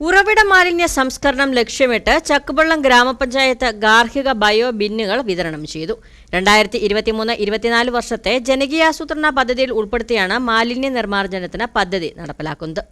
ഉറവിട മാലിന്യ സംസ്കരണം ലക്ഷ്യമിട്ട് ചക്കുപള്ളം ഗ്രാമപഞ്ചായത്ത് ഗാർഹിക ബയോ ബിന്നുകൾ വിതരണം ചെയ്തു. രണ്ടായിരത്തി ഇരുപത്തിമൂന്ന് ഇരുപത്തിനാല് വർഷത്തെ ജനകീയാസൂത്രണ പദ്ധതിയിൽ ഉൾപ്പെടുത്തിയാണ് മാലിന്യ നിർമ്മാർജനത്തിന് പദ്ധതി നടപ്പിലാക്കുന്നത്.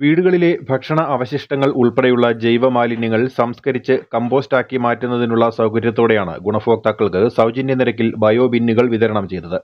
വീടുകളിലെ ഭക്ഷണ അവശിഷ്ടങ്ങൾ ഉൾപ്പെടെയുള്ള ജൈവ മാലിന്യങ്ങൾ സംസ്കരിച്ച് കമ്പോസ്റ്റാക്കി മാറ്റുന്നതിനുള്ള സൗകര്യത്തോടെയാണ് ഗുണഭോക്താക്കൾക്ക് സൗജന്യ നിരക്കിൽ ബയോ ബിന്നുകൾ വിതരണം ചെയ്തത്.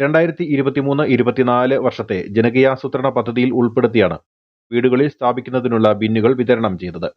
രണ്ടായിരത്തി ഇരുപത്തിമൂന്ന് ഇരുപത്തിനാല് വർഷത്തെ ജനകീയാസൂത്രണ പദ്ധതിയിൽ ഉൾപ്പെടുത്തിയാണ് വീടുകളിൽ സ്ഥാപിക്കുന്നതിനുള്ള ബിന്നുകൾ വിതരണം ചെയ്തത്.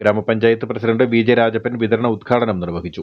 ഗ്രാമപഞ്ചായത്ത് പ്രസിഡന്റ് വി ജെ രാജപ്പൻ വിതരണ ഉദ്ഘാടനം നിർവഹിച്ചു.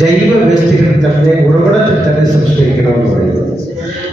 ജൈവ വേസ്റ്റുകൾ തന്നെ ഉറവിടത്തിൽ തന്നെ സംസ്കരിക്കണമെന്ന് പറയുന്നത്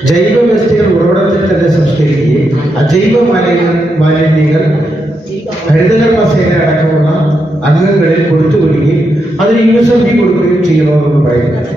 ജൈവ വേസ്റ്റുകൾ ഉറവിടത്തിൽ തന്നെ സംസ്കരിക്കുകയും അജൈവ മാലിന്യ മാലിന്യങ്ങൾ ഹരിതകർമ്മ സേന അടക്കമുള്ള അംഗങ്ങളിൽ കൊടുത്തുകൊടുക്കുകയും അതിന് യു എസ് എഫ് കൊടുക്കുകയും ചെയ്യണമെന്ന് പറയുന്നത്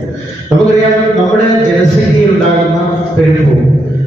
നമുക്കറിയാം നമ്മുടെ ജനസംഖ്യയിൽ ഉണ്ടാകുന്ന പെരുമ്പോ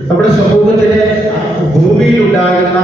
നമ്മുടെ സമൂഹത്തിലെ ഭൂമിയിൽ ഉണ്ടാകുന്ന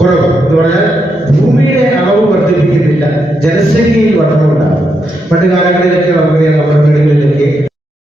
കുറവ് എന്ന് പറഞ്ഞാൽ ഭൂമിയുടെ അളവ് വർദ്ധിപ്പിക്കുന്നില്ല ജനസംഖ്യയിൽ വർദ്ധനമുണ്ടാകും പണ്ട് കാലങ്ങളിലൊക്കെ നമുക്കറിയാം നമ്മുടെ വീടുകളിലൊക്കെ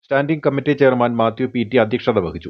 standing committee chairman Mathew P T അധ്യക്ഷത വഹിച്ചു.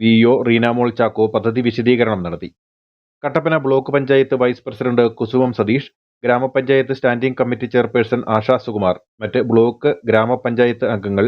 വി ഒ റീനാമോൾ ചാക്കോ പദ്ധതി വിശദീകരണം നടത്തി. Kattappana block panchayat vice president Kusumam Satheesh ഗ്രാമപഞ്ചായത്ത് standing committee chairperson Asha Sukumar മറ്റ് ബ്ലോക്ക് ഗ്രാമപഞ്ചായത്ത് അംഗങ്ങൾ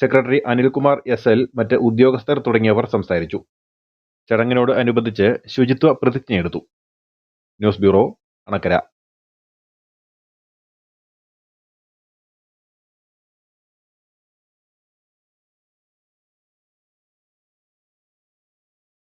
സെക്രട്ടറി അനിൽകുമാർ എസ് എൽ മറ്റ് ഉദ്യോഗസ്ഥർ തുടങ്ങിയവർ സംസാരിച്ചു. ചടങ്ങിനോട് അനുബന്ധിച്ച് ശുചിത്വ പ്രതിജ്ഞയെടുത്തു. News bureau Anakkara.